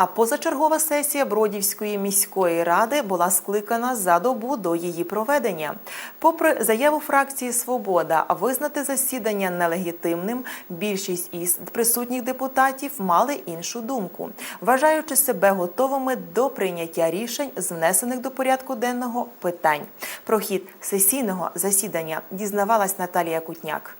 А позачергова сесія Бродівської міської ради була скликана за добу до її проведення. Попри заяву фракції Свобода визнати засідання нелегітимним, більшість із присутніх депутатів мали іншу думку, вважаючи себе готовими до прийняття рішень з внесених до порядку денного питань. Про хід сесійного засідання дізнавалась Наталія Кутняк.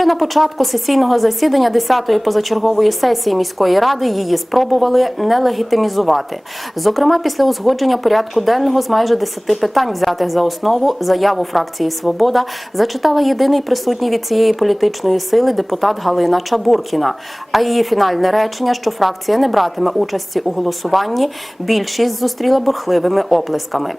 Ще на початку сесійного засідання 10-ї позачергової сесії міської ради її спробували нелегітимізувати. Зокрема, після узгодження порядку денного з майже 10 питань, взятих за основу, заяву фракції Свобода зачитала єдиний присутній від цієї політичної сили депутат Галина Чабуркіна. А її фінальне речення, що фракція не братиме участі у голосуванні, більшість зустріла бурхливими оплесками.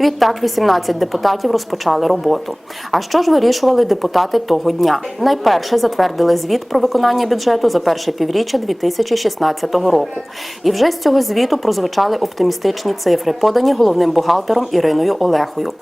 Відтак 18 депутатів розпочали роботу. А що ж вирішували депутати того дня? Найперше затвердили звіт про виконання бюджету за перше півріччя 2016 року. І вже з цього звіту прозвучали оптимістичні цифри, подані головним бухгалтером Іриною Олехою.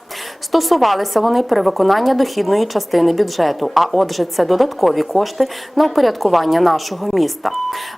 Стосувалися вони перевиконання дохідної частини бюджету, а отже, це додаткові кошти на упорядкування нашого міста.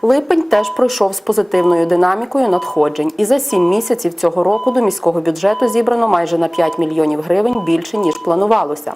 Липень теж пройшов з позитивною динамікою надходжень, і за сім місяців цього року до міського бюджету зібрано майже на 5 мільйонів гривень більше ніж планувалося.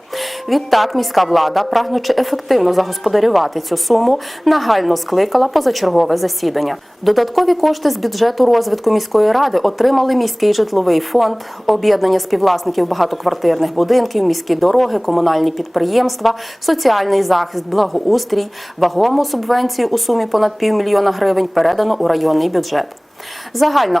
Відтак міська влада, прагнучи ефективно загосподарювати цю суму, нагально скликала позачергове засідання. Додаткові кошти з бюджету розвитку міської ради отримали міський житловий фонд, об'єднання співвласників багатоквартирних будинків, міські дороги, комунальні підприємства, соціальний захист, благоустрій, вагому субвенцію у сумі понад півмільйона гривень передано у районний бюджет. Загальна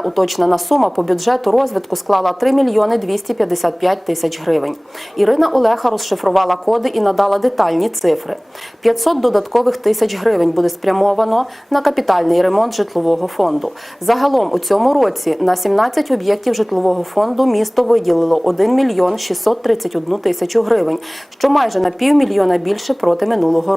уточнена сума по бюджету розвитку склала 3 мільйони 255 тисяч гривень. Ірина Олеха розшифрувала коди і надала детальні цифри. 500 додаткових тисяч гривень буде спрямовано на капітальний ремонт житлового фонду. Загалом у цьому році на 17 об'єктів житлового фонду місто виділило 1 мільйон 631 тисячу гривень, що майже на півмільйона більше проти минулого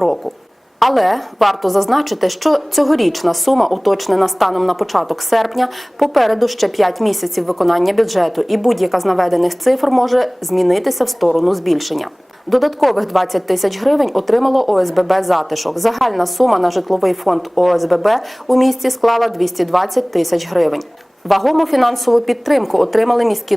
року. Але варто зазначити, що цьогорічна сума, уточнена станом на початок серпня, попереду ще 5 місяців виконання бюджету, і будь-яка з наведених цифр може змінитися в сторону збільшення. Додаткових 20 тисяч гривень отримало ОСББ затишок. Загальна сума на житловий фонд ОСББ у місті склала 220 тисяч гривень. Вагому фінансову підтримку отримали міські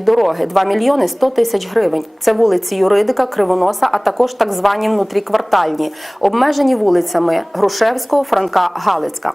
дороги 2 мільйони 100 тисяч гривень. Це вулиці Юридика, Кривоноса, а також так звані внутріквартальні, обмежені вулицями Грушевського, Франка, Галицька.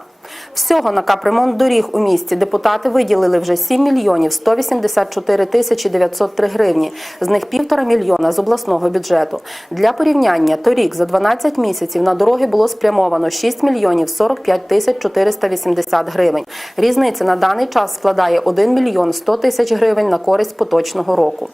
Всього на капремонт доріг у місті депутати виділили вже 7 мільйонів 184 тисячі 903 гривні, з них півтора мільйона з обласного бюджету. Для порівняння торік за 12 місяців на дороги було спрямовано 6 мільйонів 45 тисяч 480 гривень. Різниця на даний час складає 1 мільйон 100 тисяч гривень на користь поточного року.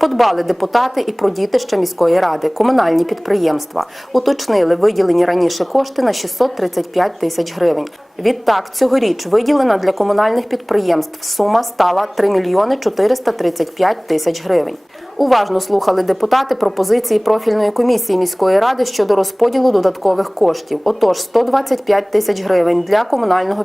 Подбали депутати і про дітище міської ради, комунальні підприємства. Уточнили виділені раніше кошти на 635 тисяч гривень. Відтак, цьогоріч виділена для комунальних підприємств сума стала 3 мільйони 435 тисяч гривень. Уважно слухали депутати пропозиції профільної комісії міської ради щодо розподілу додаткових коштів. Отож, 125 тисяч гривень для комунального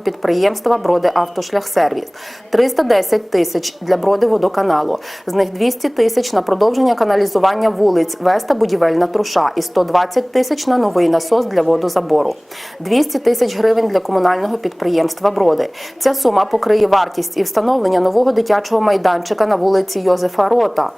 підприємства Броди Автошляхсервіс, 310 тисяч для Броди водоканалу, з них 200 тисяч на продовження каналізування вулиць Веста Будівельна Труша і 120 тисяч на новий насос для водозабору, 200 тисяч гривень для комунального підприємства Броди. Ця сума покриє вартість і встановлення нового дитячого майданчика на вулиці Йозефа Рота.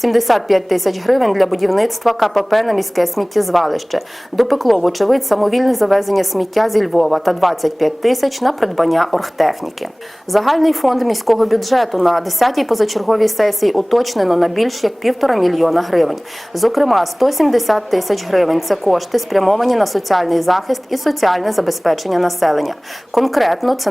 75 тисяч гривень для будівництва КПП на міське сміттєзвалище. Допекло, вочевидь, самовільне завезення сміття зі Львова та 25 тисяч на придбання оргтехніки. Загальний фонд міського бюджету на 10-й позачерговій сесії уточнено на більш як півтора мільйона гривень. Зокрема, 170 тисяч гривень це кошти, спрямовані на соціальний захист і соціальне забезпечення населення. Конкретно це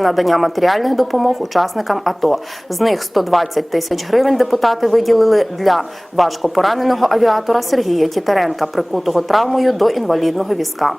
надання матеріальних допомог учасникам АТО. З них 120 тисяч гривень депутати виділили для важко пораненого авіатора Сергія Тітаренка, прикутого травмою до інвалідного візка.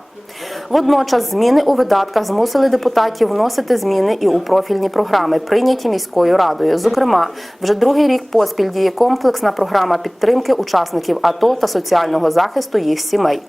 Водночас зміни у видатках змусили депутатів вносити зміни і у профільні програми, прийняті міською радою. Зокрема, вже другий рік поспіль діє комплексна програма підтримки учасників АТО та соціального захисту їх сімей.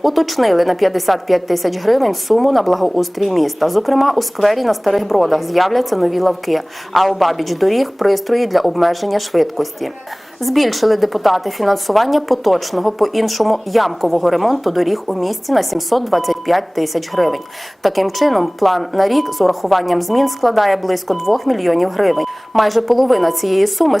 Уточнили на 55 тисяч гривень суму на благоустрій міста. Зокрема, у сквері на старих бродах з'являться нові лавки, а обабіч доріг пристрої для обмеження швидкості. Збільшили депутати фінансування поточного по-іншому ямкового ремонту доріг у місті на 725 тисяч гривень. Таким чином, план на рік з урахуванням змін складає близько 2 мільйонів гривень. Майже половина цієї суми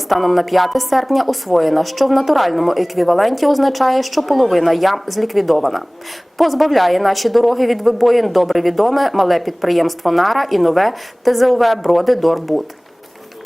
станом на 5 серпня освоєна, що в натуральному еквіваленті означає, що половина ям зліквідована. Позбавляє наші дороги від вибоїн добре відоме мале підприємство Нара і нове ТЗОВ Броди Дорбуд.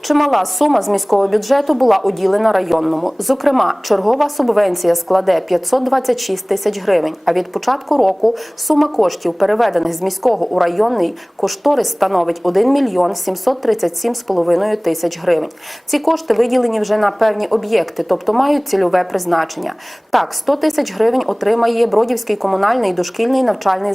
Чимала сума з міського бюджету була уділена районному. Зокрема, чергова субвенція складе 526 тисяч гривень. А від початку року сума коштів, переведених з міського у районний кошторис, становить 1 мільйон 737 з половиною тисяч гривень. Ці кошти виділені вже на певні об'єкти, тобто мають цільове призначення. Так, 100 тисяч гривень отримає Бродівський комунальний дошкільний навчальний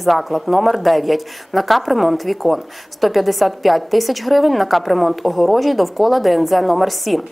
заклад номер 9 на капремонт вікон, 155 тисяч гривень на капремонт огорожі довкола ДНЗ номер 7.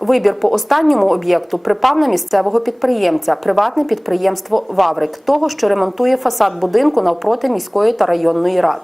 Вибір по останньому об'єкту припав на місцевого підприємця, приватне підприємство Ваврик, того, що ремонтує фасад будинку навпроти міської та районної рад.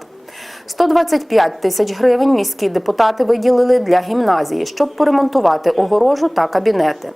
125 тисяч гривень міські депутати виділили для гімназії, щоб поремонтувати огорожу та кабінети.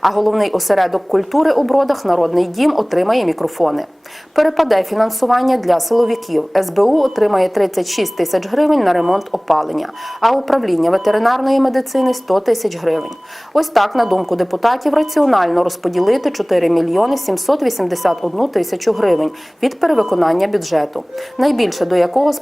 А головний осередок культури у бродах Народний дім отримає мікрофони. Перепаде фінансування для силовиків. СБУ отримає 36 тисяч гривень на ремонт опалення, а управління ветеринарної медицини 100 тисяч гривень. Ось так, на думку депутатів, раціонально розподілити 4 мільйони 781 тисячу гривень від перевиконання бюджету, найбільше до якого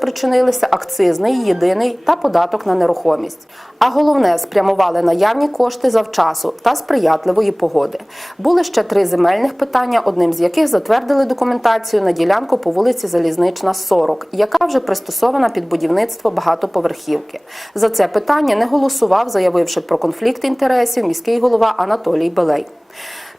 спричинилися акцизний, єдиний та податок на нерухомість. А головне, спрямували наявні кошти завчасу та сприятливої погоди. Були ще три земельних питання, одним з яких затвердили документацію на ділянку по вулиці Залізнична, 40, яка вже пристосована під будівництво багатоповерхівки. За це питання не голосував, заявивши про конфлікт інтересів міський голова Анатолій Белей.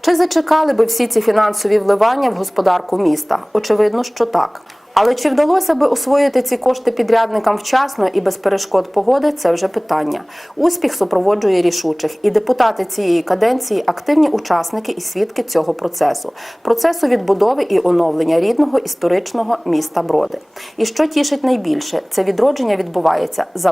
Чи зачекали би всі ці фінансові вливання в господарку міста? Очевидно, що так. Але чи вдалося би освоїти ці кошти підрядникам вчасно і без перешкод погоди це вже питання. Успіх супроводжує рішучих, і депутати цієї каденції активні учасники і свідки цього процесу процесу відбудови і оновлення рідного історичного міста Броди. І що тішить найбільше, це відродження відбувається за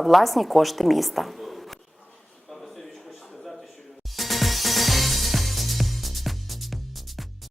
власні кошти міста.